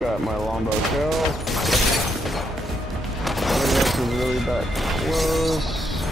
Got my longbow kill. else is really back close.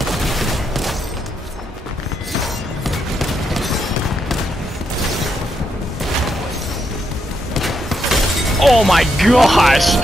Oh my gosh!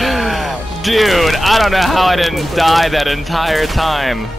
Dude, I don't know how I didn't die that entire time.